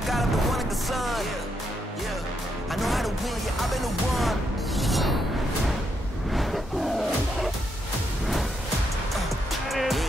I I'm the one like the sun. Yeah, yeah. I know how to win, yeah, I've been the one.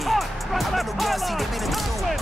Uh, I've been the one, see, they been the two. Yeah,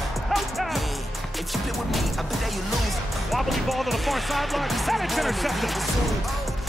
if you play with me, I bet that you lose. Wobbly ball to the far sideline, and it's intercepted.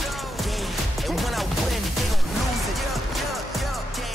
Yeah, and when I win, they gon' lose it.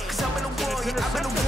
Cause I've been the one, yeah, I've been the one.